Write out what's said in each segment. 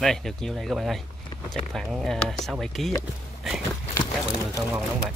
đây được nhiêu đây các bạn ơi? Chắc khoảng à, sáu bảy kg các bạn người không ngon lắm bạn?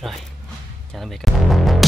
Rồi chào tạm biệt các bạn.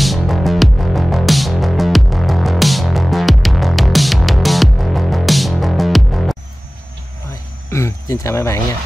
Xin chào mấy bạn nha.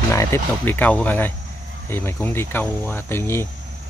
Hôm nay tiếp tục đi câu các bạn ơi. Thì mình cũng đi câu à, tự nhiên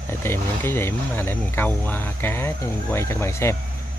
để tìm những cái điểm mà để mình câu à, cá quay cho các bạn xem.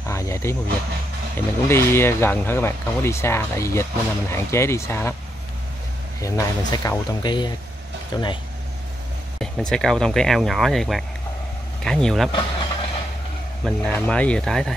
À, giải trí mùa dịch thì mình cũng đi gần thôi các bạn, không có đi xa, tại vì dịch nên là mình hạn chế đi xa lắm. Thì hôm nay mình sẽ câu trong cái chỗ này. Mình sẽ câu trong cái ao nhỏ này các bạn. Cá nhiều lắm. Mình à, mới vừa tới thôi.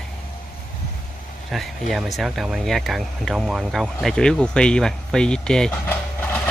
Rồi, bây giờ mình sẽ bắt đầu mình ra cận, mình trộn mồi mình câu. Đây chủ yếu của phi các bạn, phi với trê.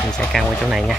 Mình sẽ căng qua chỗ này nha.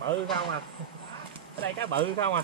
Cá bự không à? Ở đây cá bự không à?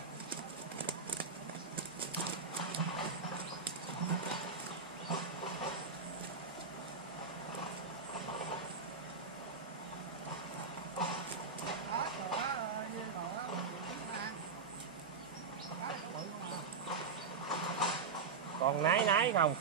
Còn nái nái không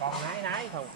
còn nái nái không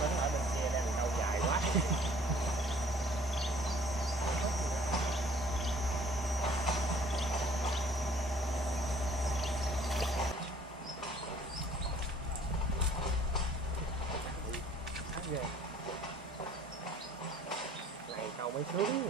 tính ở bên kia đang câu dài quá này câu mới sướng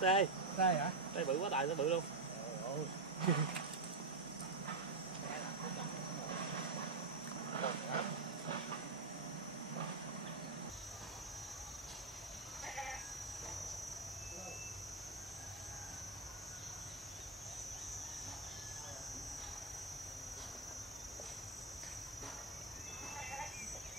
tê. Đây hả? Tê bự quá tài nó bự luôn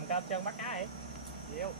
làm cơm chân bắt cá vậy chịu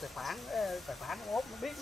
tài khoản ờ, tài khoản ốp nó biết.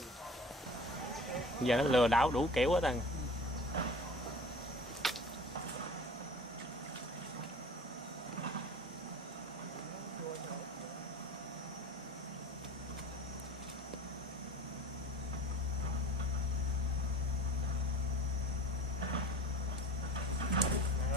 Giờ nó lừa đảo đủ kiểu hết thằng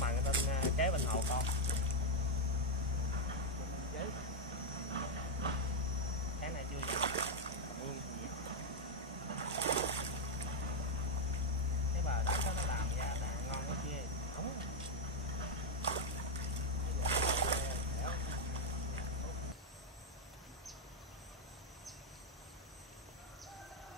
bạn tên kế bên hậu con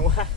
ngon quá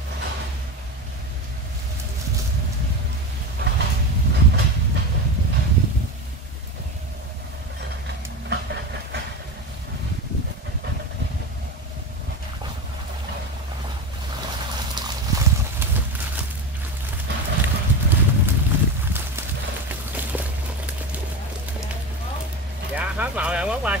màu rồi mốt ơi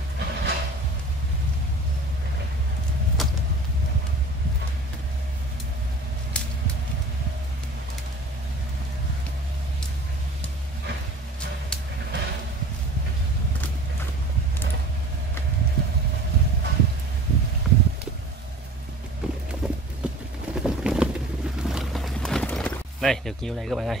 đây, được nhiêu đây các bạn ơi.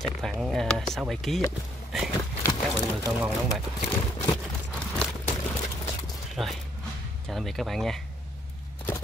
Chắc khoảng à, sáu bảy kg các bạn người con ngon lắm bạn. Rồi, chào tạm biệt các bạn nha.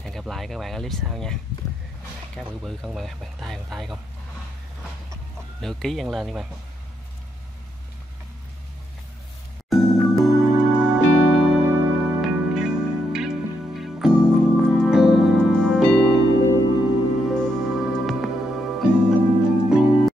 Hẹn gặp lại các bạn ở clip sau nha. Cá bự bự không bạn? Bàn tay bàn tay không? Nửa ký ăn lên các bạn.